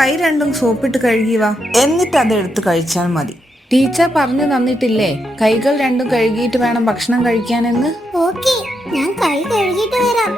കൈ രണ്ടും സോപ്പിട്ട് കഴുകി വാ. എന്നിട്ട് അത് എടുത്ത് കഴിച്ചാൽ മതി. ടീച്ചർ പറഞ്ഞു തന്നിട്ടില്ലേ? കൈകൾ രണ്ടും കഴുകിയിട്ട് വേണം ഭക്ഷണം കഴിക്കാനെന്ന്? ഓക്കെ ഞാൻ കൈ കഴുകിയിട്ട് വരാം.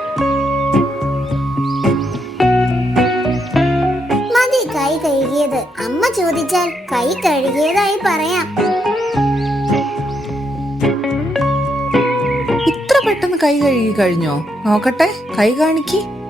മതി കൈ കഴുകിയത്. അമ്മ ചോദിച്ചാൽ കൈ കഴുകിയതായി പറയാം. ഇത്ര പെട്ടെന്ന് കൈ കഴുകി കഴിഞ്ഞോ? നോക്കട്ടെ കൈ കാണിക്ക്.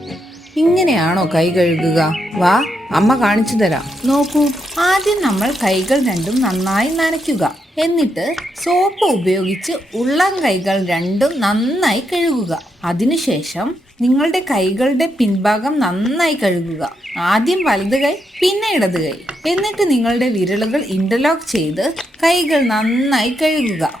ഇങ്ങനെയാണോ കൈ കഴുകുക? വാ അമ്മ കാണിച്ചു തരാം. നോക്കൂ ആദ്യം നമ്മൾ കൈകൾ രണ്ടും നന്നായി നനയ്ക്കുക. എന്നിട്ട് സോപ്പ് ഉപയോഗിച്ച് ഉള്ളം കൈകൾ രണ്ടും നന്നായി കഴുകുക. അതിനുശേഷം നിങ്ങളുടെ കൈകളുടെ പിൻഭാഗം നന്നായി കഴുകുക. ആദ്യം വലത് കൈ പിന്നെ ഇടത് കൈ. എന്നിട്ട് നിങ്ങളുടെ വിരലുകൾ ഇന്റർലോക്ക് ചെയ്ത് കൈകൾ നന്നായി കഴുകുക.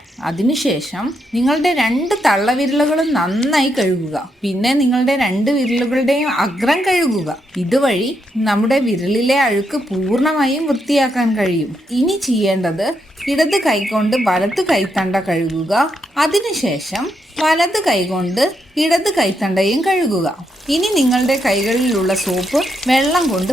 അതിനുശേഷം നിങ്ങളുടെ രണ്ട് തള്ളവിരലുകളും നന്നായി കഴുകുക. പിന്നെ നിങ്ങളുടെ രണ്ട് വിരലുകളുടെയും അഗ്രം കഴുകുക. ഇതുവഴി നമ്മുടെ വിരലിലെ അഴുക്ക് പൂർണമായും വൃത്തിയാക്കാൻ കഴിയും. ഇനി ചെയ്യേണ്ടത് ഇടത് കൈകൊണ്ട് വലത് കൈത്തണ്ട കഴുകുക. അതിനുശേഷം വലത് കൈകൊണ്ട് ഇടത് കൈത്തണ്ടയും കഴുകുക. ഇനി നിങ്ങളുടെ കൈകളിലുള്ള സോപ്പ് വെള്ളം കൊണ്ട്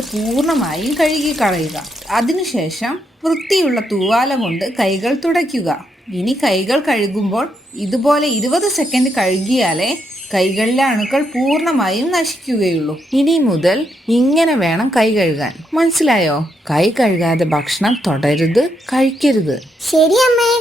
പൂർണമായും കഴുകി കളയുക. അതിനുശേഷം വൃത്തിയുള്ള തൂവാല കൊണ്ട് കൈകൾ തുടയ്ക്കുക. ഇനി കൈകൾ കഴുകുമ്പോൾ ഇതുപോലെ ഇരുപത് സെക്കൻഡ് കഴുകിയാലേ കൈകളിലെ അണുക്കൾ പൂർണമായും നശിക്കുകയുള്ളൂ. ഇനി മുതൽ ഇങ്ങനെ വേണം കൈ കഴുകാൻ. മനസ്സിലായോ? കൈ കഴുകാതെ ഭക്ഷണം തുടരുത് കഴിക്കരുത്. ശരി അമ്മേ അമ്മേ.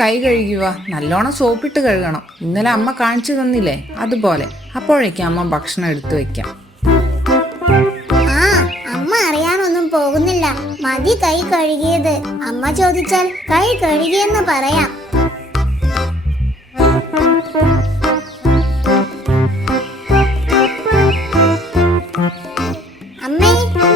കൈ കഴുകുക നല്ലോണം സോപ്പിട്ട് കഴുകണം. ഇന്നലെ അമ്മ കാണിച്ചു തന്നില്ലേ? അതുപോലെ. അപ്പോഴേക്കും അമ്മ ഭക്ഷണം എടുത്തു വെക്കാം. അറിയാനൊന്നും പോകുന്നില്ല. മതി കൈ കഴുകിയത്. അമ്മ ചോദിച്ചാൽ കൈ കഴുകിയെന്ന് പറയാം.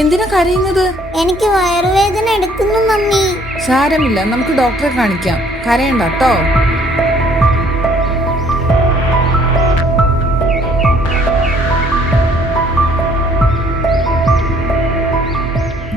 എന്തിനാ കരയുന്നത്? എനിക്ക് വയറുവേദന എടുക്കുന്നു മമ്മി. സാരമില്ല നമുക്ക് ഡോക്ടറെ കാണിക്കാം. കരയണ്ട കേട്ടോ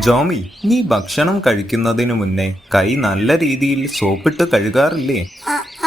ജോമി നീ ഭക്ഷണം കഴിക്കുന്നതിന് മുന്നേ കൈ നല്ല രീതിയിൽ സോപ്പിട്ട് കഴുകാറില്ലേ?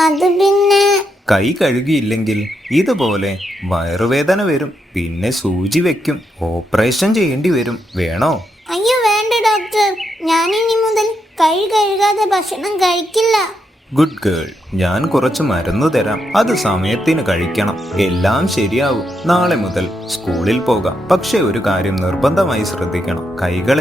അത് പിന്നെ കൈ കഴുകിയില്ലെങ്കിൽ ഇതുപോലെ വയറുവേദന വരും. പിന്നെ സൂചി വെക്കും. ഓപ്പറേഷൻ ചെയ്യേണ്ടി വരും. വേണോ? അയ്യോ വേണ്ട ഡോക്ടർ. ഞാൻ ഇനി മുതൽ കൈ കഴുകാതെ ഭക്ഷണം കഴിക്കില്ല. Good girl. ഞാൻ കുറച്ച് മരുന്ന് തരാം. അത് സമയത്തിന് കഴിക്കണം. എല്ലാം ശരിയാവും. നാളെ മുതൽ സ്കൂളിൽ പോകാം. പക്ഷെ ഒരു കാര്യം നിർബന്ധമായി ശ്രദ്ധിക്കണം. കൈകൾ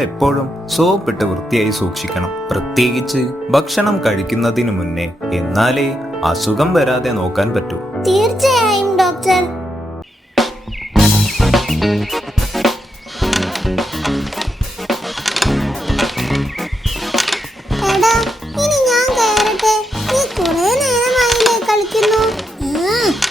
എപ്പോഴും സോപ്പിട്ട് വൃത്തിയായി സൂക്ഷിക്കണം. പ്രത്യേകിച്ച് ഭക്ഷണം കഴിക്കുന്നതിന് മുന്നേ. എന്നാലേ അസുഖം വരാതെ നോക്കാൻ പറ്റൂ. തീർച്ചയായും ഡോക്ടർ.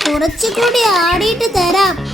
കുറച്ചുകൂടി ആടിയിട്ട് തരാം.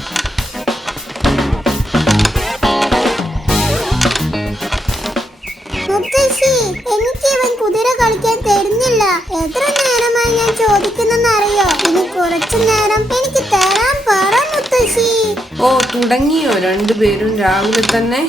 തുടങ്ങിയോ? രണ്ടുപേരും രാവിലെ തന്നെ.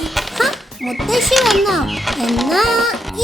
മുത്തശ്ശി വന്നോ. എന്നാ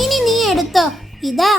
ഇനി നീ എടുത്തോ. ഇതാ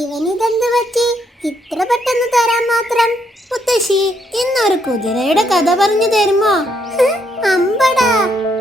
ഇവനിതെന്ത് പറ്റി? ഇത്ര പെട്ടെന്ന് തരാൻ മാത്രം. മുത്തശ്ശി ഇന്നൊരു കുതിരയുടെ കഥ പറഞ്ഞു തരുമോ? അമ്പടാ.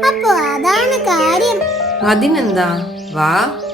അപ്പൊ അതാണ് കാര്യം. അതിനെന്താ? വാ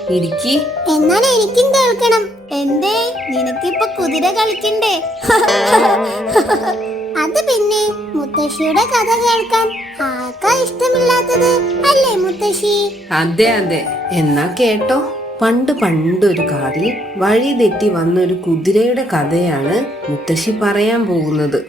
ഇരിക്കി. എന്നാൽ എനിക്കും കേൾക്കണം. എന്തേ നിനക്കിപ്പൊ കുതിര കളിക്കണ്ടേ? അത് പിന്നെ മുത്തശ്ശിയുടെ കഥ കേൾക്കാൻ ആർക്കാ ഇഷ്ടമില്ലാത്തത്? അല്ലേ മുത്തശ്ശി? അതെ അതെ. എന്നാ കേട്ടോ. പണ്ട് പണ്ട് ഒരു കാറിൽ വഴി തെറ്റി വന്ന ഒരു കുതിരയുടെ കഥയാണ് മുത്തശ്ശി പറയാൻ പോകുന്നത്.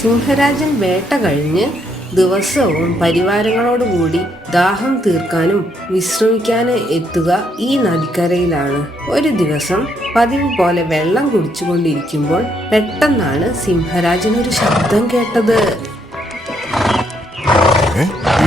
സിംഹരാജൻ വേട്ട കഴിഞ്ഞ് ദിവസവും പരിവാരങ്ങളോടുകൂടി ദാഹം തീർക്കാനും വിശ്രമിക്കാനും എത്തുക ഈ നദിക്കരയിലാണ്. ഒരു ദിവസം പതിവ് പോലെ വെള്ളം കുടിച്ചുകൊണ്ടിരിക്കുമ്പോൾ പെട്ടെന്നാണ് സിംഹരാജൻ ഒരു ശബ്ദം കേട്ടത്.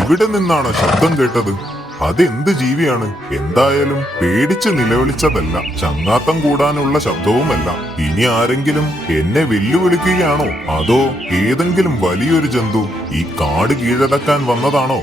ഇവിടെ നിന്നാണ് ശബ്ദം കേട്ടത്? അതെന്ത് ജീവിയാണ്? എന്തായാലും പേടിച്ച് നിലവിളിച്ചതല്ല. ചങ്ങാത്തം കൂടാനുള്ള ശബ്ദവുമല്ല. ഇനി ആരെങ്കിലും എന്നെ വെല്ലുവിളിക്കുകയാണോ? അതോ ഏതെങ്കിലും വലിയൊരു ജന്തു ഈ കാട് കീഴടക്കാൻ വന്നതാണോ?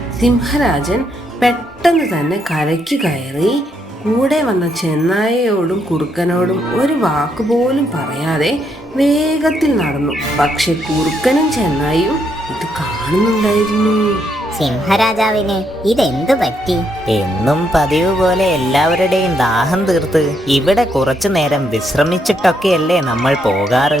സിംഹരാജൻ പെട്ടെന്ന് തന്നെ കരയ്ക്ക് കയറി കൂടെ വന്ന ചെന്നായയോടും കുറുക്കനോടും ഒരു വാക്കുപോലും പറയാതെ വേഗത്തിൽ നടന്നു. പക്ഷെ കുറുക്കനും ചെന്നായും ഇത് കാണുന്നുണ്ടായിരുന്നു. സിംഹരാജാവിന് ഇതെന്തു പറ്റി? എന്നും പതിവ് പോലെ എല്ലാവരുടെയും ദാഹം തീർത്ത് ഇവിടെ കുറച്ചു നേരം വിശ്രമിച്ചിട്ടൊക്കെയല്ലേ നമ്മൾ പോകാറ്.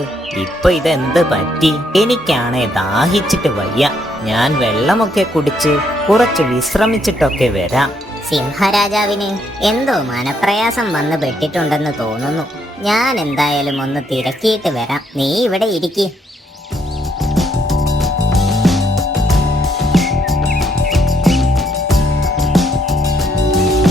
ഇപ്പൊ ഇതെന്ത് പറ്റി? എനിക്കാണേ ദാഹിച്ചിട്ട് വയ്യ. ഞാൻ വെള്ളമൊക്കെ കുടിച്ച് കുറച്ച് വിശ്രമിച്ചിട്ടൊക്കെ വരാം. സിംഹരാജാവിന് എന്തോ മനപ്രയാസം വന്ന് പെട്ടിട്ടുണ്ടെന്ന് തോന്നുന്നു. ഞാൻ എന്തായാലും ഒന്ന് തിരക്കിയിട്ട് വരാം. നീ ഇവിടെ ഇരിക്കി.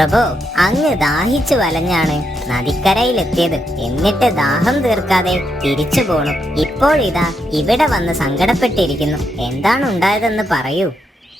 പ്രഭു അങ്ങ് ദാഹിച്ചു വലഞ്ഞാണ് നദിക്കരയിലെത്തിയത്. എന്നിട്ട് ദാഹം തീർക്കാതെ തിരിച്ചു പോണു. ഇപ്പോഴിതാ ഇവിടെ വന്ന് സങ്കടപ്പെട്ടിരിക്കുന്നു. എന്താണ് ഉണ്ടായതെന്ന് പറയൂ.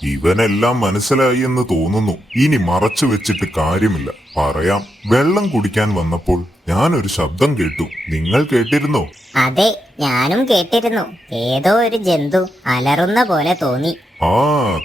ഇവനെല്ലാം മനസ്സിലായി എന്ന് തോന്നുന്നു. ഇനി മറച്ചു വെച്ചിട്ട് കാര്യമില്ല. പറയാം. വെള്ളം കുടിക്കാൻ വന്നപ്പോൾ ഞാൻ ഒരു ശബ്ദം കേട്ടു. നിങ്ങൾ കേട്ടിരുന്നോ? അതെ ഞാനും കേട്ടിരുന്നു. ഏതോ ഒരു ജന്തു അലറുന്ന പോലെ തോന്നി. ആ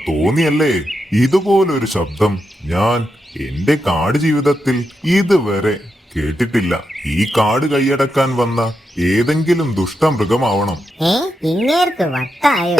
തോന്നിയല്ലേ? ഇതുപോലൊരു ശബ്ദം ഞാൻ എന്റെ കാട് ജീവിതത്തിൽ ഇതുവരെ കേട്ടിട്ടില്ല. ഈ കാട് കൈയടക്കാൻ വന്ന ഏതെങ്കിലും ദുഷ്ടമൃഗമാവണം. ഏ ഇങ്ങേർക്ക് വട്ടായോ?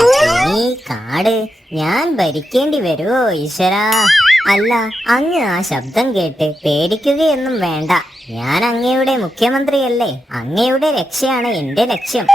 കാട് ഞാൻ ഭരിക്കേണ്ടി വരുമോ ഈശ്വരാ? അല്ല അങ്ങ് ആ ശബ്ദം കേട്ട് പേടിക്കുകയൊന്നും വേണ്ട. ഞാൻ അങ്ങയുടെ മുഖ്യമന്ത്രിയല്ലേ. അങ്ങയുടെ രക്ഷയാണ് എന്റെ ലക്ഷ്യം.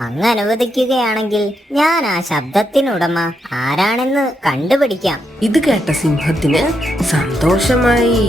അങ്ങ് അനുവദിക്കുകയാണെങ്കിൽ ഞാൻ ആ ശബ്ദത്തിനുടമ ആരാണെന്ന് കണ്ടുപിടിക്കാം. ഇത് കേട്ട സിംഹത്തിന് സന്തോഷമായി.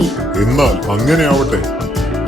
എന്നാൽ അങ്ങനെ ആവട്ടെ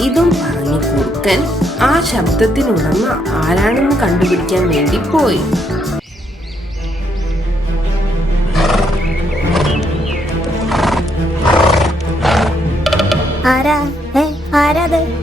ഇതും പറഞ്ഞു കുറുക്കൻ ആ ശബ്ദത്തിനുടമ ആരാണെന്ന് കണ്ടുപിടിക്കാൻ വേണ്ടി പോയി. ആരാ? ഏ ആരാത്?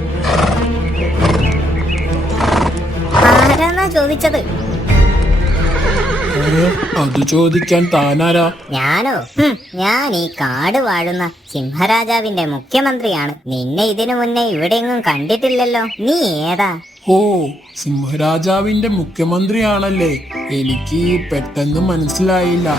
ആരാന്നാ ചോദിച്ചത്? അത് ചോദിക്കാൻ താനാരാ? ഞാനോ? ഹും, ഞാൻ ഈ കാട് വാഴുന്ന സിംഹരാജാവിന്റെ മുഖ്യമന്ത്രിയാണ്. നിന്നെ ഇതിനു മുന്നേ ഇവിടെയെങ്ങും കണ്ടിട്ടില്ലല്ലോ. നീ ഏതാ? ഓ സിംഹരാജാവിന്റെ മുഖ്യമന്ത്രിയാണല്ലേ? എനിക്ക് പെട്ടെന്ന് മനസ്സിലായില്ല.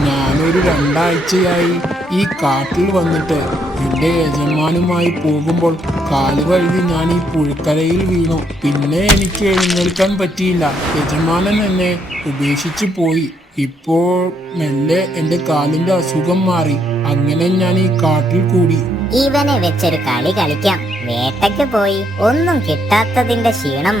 ഞാനൊരു രണ്ടാഴ്ചയായി ഈ കാട്ടിൽ വന്നിട്ട് എന്റെ യജമാനുമായി പോകുമ്പോൾ കാൽ കഴുകി ഞാൻ ഈ പുഴക്കരയിൽ വീണു. പിന്നെ എനിക്ക് എഴുന്നേൽക്കാൻ പറ്റിയില്ല. യജമാനൻ എന്നെ ഉപേക്ഷിച്ചു പോയി. ഇപ്പോൾ മെല്ലെ എന്റെ കാലിന്റെ അസുഖം മാറി. അങ്ങനെ ഞാൻ ഈ കാട്ടിൽ കൂടി. ഇവനെ വെച്ചൊരു കളി കളിക്കാം. വേട്ടയ്ക്ക് പോയി ഒന്നും കിട്ടാത്തതിന്റെ ക്ഷീണം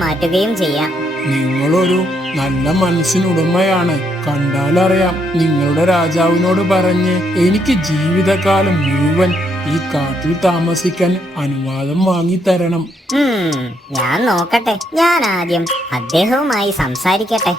മാറ്റുകയും ചെയ്യാം. നിങ്ങളൊരു നല്ല മനസ്സിനുടമയാണ് കണ്ടാലറിയാം നിങ്ങളുടെ രാജാവിനോട് പറഞ്ഞ് എനിക്ക് ജീവിതകാലം മുഴുവൻ ഈ കാട്ടിൽ താമസിക്കാൻ അനുവാദം വാങ്ങി തരണം ഉം, ഞാൻ നോക്കട്ടെ. ഞാൻ ആദ്യം അദ്ദേഹവുമായി സംസാരിക്കട്ടെ.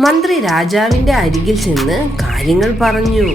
മന്ത്രി രാജാവിന്റെ അരികിൽ ചെന്ന് കാര്യങ്ങൾ പറഞ്ഞു.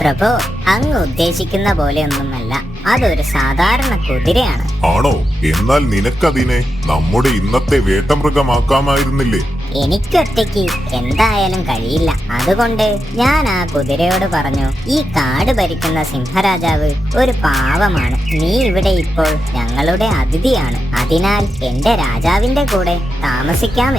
പ്രഭു അങ്ങ് ഉദ്ദേശിക്കുന്ന പോലെ പോലെയൊന്നുമല്ല. അതൊരു സാധാരണ കുതിരയാണ്. ആണോ? എന്നാൽ നിനക്കതിനെ നമ്മുടെ ഇന്നത്തെ വേട്ടമൃഗമാക്കാമായിരുന്നില്ലേ? എനിക്കൊറ്റയ്ക്ക് എന്തായാലും കഴിയില്ല. അതുകൊണ്ട് ഞാൻ ആ കുതിരയോട് പറഞ്ഞു ഈ കാട് ഭരിക്കുന്ന സിംഹരാജാവ് ഒരു പാവമാണ്. നീ ഇവിടെ ഇപ്പോൾ ഞങ്ങളുടെ അതിഥിയാണ്. അതിനാൽ എന്റെ രാജാവിന്റെ കൂടെ താമസിക്കാം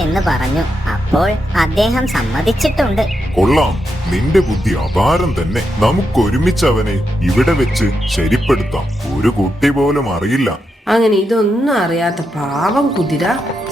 എന്ന് പറഞ്ഞു. അപ്പോൾ അദ്ദേഹം സമ്മതിച്ചിട്ടുണ്ട്. കൊള്ളാം. നിന്റെ ബുദ്ധി അപാരം തന്നെ. നമുക്ക് ഒരുമിച്ച് അവനെ ഇവിടെ വെച്ച് ശരിപ്പെടുത്താം. ഒരു കുട്ടി പോലും അറിയില്ല. അങ്ങനെ ഇതൊന്നും അറിയാത്ത പാവം കുതിര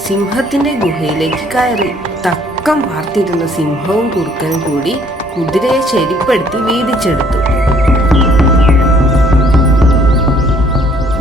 സിംഹത്തിന്റെ ഗുഹയിലേക്ക് കയറി. തക്കം വാർത്തിരുന്ന സിംഹവും കുറുക്കനും കൂടി കുതിരയെ ശരിപ്പെടുത്തി വീതിച്ചെടുത്തു.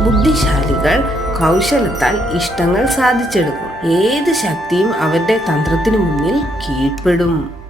ബുദ്ധിശാലികൾ കൗശലത്താൽ ഇഷ്ടങ്ങൾ സാധിച്ചെടുക്കും. ഏത് ശക്തിയും അവരുടെ തന്ത്രത്തിനു മുന്നിൽ കീഴ്പ്പെടും.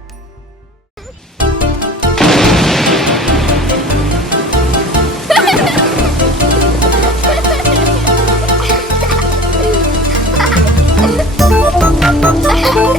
Oh,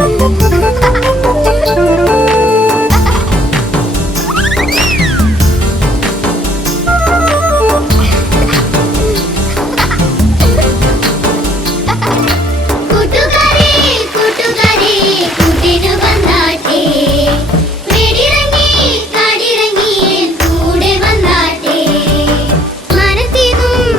oh, oh,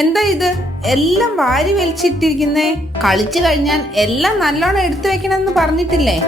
എന്താ ഇത്? എല്ലാം വാരി വലിച്ചിട്ടിരിക്കുന്നേ. കളിച്ചു കഴിഞ്ഞാൽ എല്ലാം നല്ലോണം എടുത്തു വെക്കണമെന്ന് പറഞ്ഞിട്ടില്ലേ?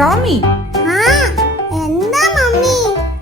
ടോമി.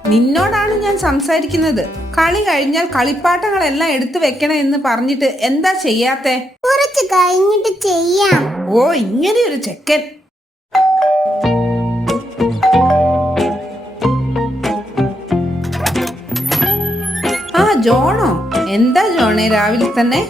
നിന്നോടാണ് ഞാൻ സംസാരിക്കുന്നത്. കളി കഴിഞ്ഞാൽ കളിപ്പാട്ടങ്ങളെല്ലാം എടുത്തു വെക്കണം എന്ന് പറഞ്ഞിട്ട് എന്താ ചെയ്യാത്തെ? കുറച്ച് കഴിഞ്ഞിട്ട് ചെയ്യാം. ഓ ഇങ്ങനെ ഒരു ചെക്കൻ. എന്താ ജോണേ രാവിലെ തന്നെ?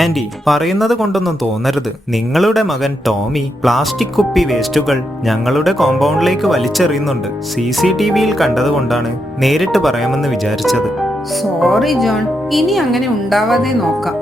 ആന്റി പറയുന്നത് കൊണ്ടൊന്നും തോന്നരുത്. നിങ്ങളുടെ മകൻ ടോമി പ്ലാസ്റ്റിക് കുപ്പി വേസ്റ്റുകൾ ഞങ്ങളുടെ കോമ്പൗണ്ടിലേക്ക് വലിച്ചെറിയുന്നുണ്ട്. സി സി ടി വിയിൽ കണ്ടതുകൊണ്ടാണ് നേരിട്ട് പറയാമെന്ന് വിചാരിച്ചത്. Sorry John. ഇനി അങ്ങനെ ഉണ്ടാവാതെ നോക്കാം.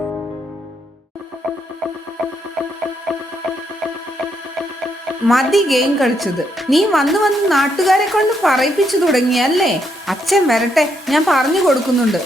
മതി ഗെയിം കളിച്ചത്. നീ വന്ന് വന്ന് നാട്ടുകാരെ കൊണ്ട് പറയിപ്പിച്ചു തുടങ്ങിയല്ലേ അച്ഛൻ വരട്ടെ ഞാൻ പറഞ്ഞു കൊടുക്കുന്നുണ്ട്.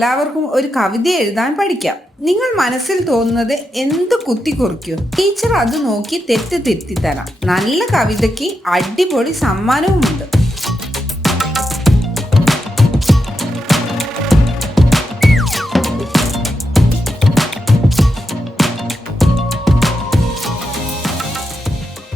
എല്ലാവർക്കും ഒരു കവിത എഴുതാൻ പഠിക്കാം. നിങ്ങൾ മനസ്സിൽ തോന്നുന്നത് എന്ത് കുത്തി കുറിക്കും ടീച്ചർ അത് നോക്കി തെറ്റ് തിരുത്തി തരാം നല്ല കവിതയ്ക്ക് അടിപൊളി സമ്മാനവുമുണ്ട്.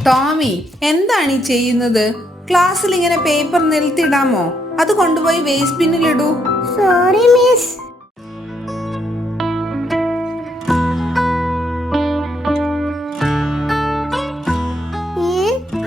ടോമി എന്താണ് ഈ ചെയ്യുന്നത്? ക്ലാസ്സിൽ ഇങ്ങനെ പേപ്പർ നിലത്തിടാമോ? അത് കൊണ്ടുപോയി വേസ്റ്റ് ബിന്നിലിടൂ. സോറി മിസ്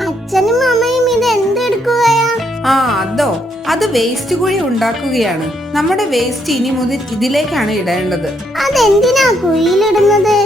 അച്ഛനും അമ്മയും ഇത് എന്തെടുക്കുകയാ? ആ അതോ. അത് വേസ്റ്റ് കുഴി ഉണ്ടാക്കുകയാണ്. നമ്മുടെ വേസ്റ്റ് ഇനി മുതൽ ഇതിലേക്കാണ് ഇടേണ്ടത്. അതെന്തിനാ കുഴിയിലിടുന്നത്?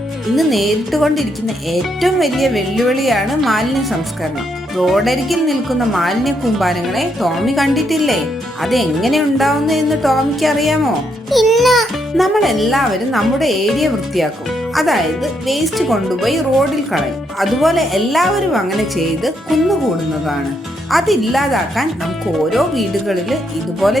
ഇന്ന് നേരിട്ടുകൊണ്ടിരിക്കുന്ന ഏറ്റവും വലിയ വെല്ലുവിളിയാണ് മാലിന്യ സംസ്കരണം. റോഡരികിൽ നിൽക്കുന്ന മാലിന്യ കൂമ്പാരങ്ങളെ ടോമി കണ്ടിട്ടില്ലേ? അത് എങ്ങനെ ഉണ്ടാവുന്നു എന്ന് ടോമിക്ക് അറിയാമോ? ഇല്ല. നമ്മൾ എല്ലാവരും നമ്മുടെ ഏരിയ വൃത്തിയാക്കും. അതായത് വേസ്റ്റ് കൊണ്ടുപോയി റോഡിൽ കളയും. അതുപോലെ എല്ലാവരും അങ്ങനെ ചെയ്ത് കുന്നുകൂടുന്നതാണ്. അതില്ലാതാക്കാൻ നമുക്ക് ഓരോ വീടുകളിൽ ഇതുപോലെ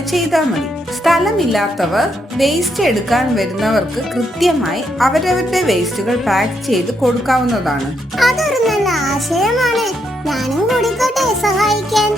ചെയ്താൽ മതി. സ്ഥലമില്ലാത്തവർ വേസ്റ്റ് എടുക്കാൻ വരുന്നവർക്ക് കൃത്യമായി അവരവരുടെ വേസ്റ്റുകൾ പാക്ക് ചെയ്ത് കൊടുക്കാവുന്നതാണ്. അതൊരു നല്ല ആശയമാണ്. ഞാനും കൂടിക്കോട്ടെ സഹായിക്കാൻ.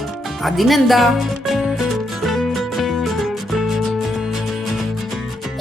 അതിനെന്താ?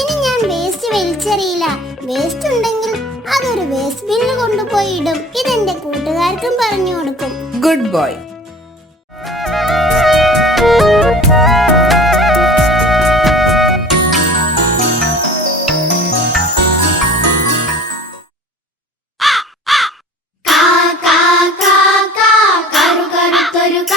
ഇനി ഞാൻ വേസ്റ്റ് വലിച്ചെറിയില്ല. വേസ്റ്റ് ഉണ്ടെങ്കിൽ അതൊരു വേസ്റ്റ് ബിന്നിൽ കൊണ്ടുപോയി ഇടും. ഇതെന്റെ കൂട്ടുകാർക്കും പറഞ്ഞു കൊടുക്കും. Good boy.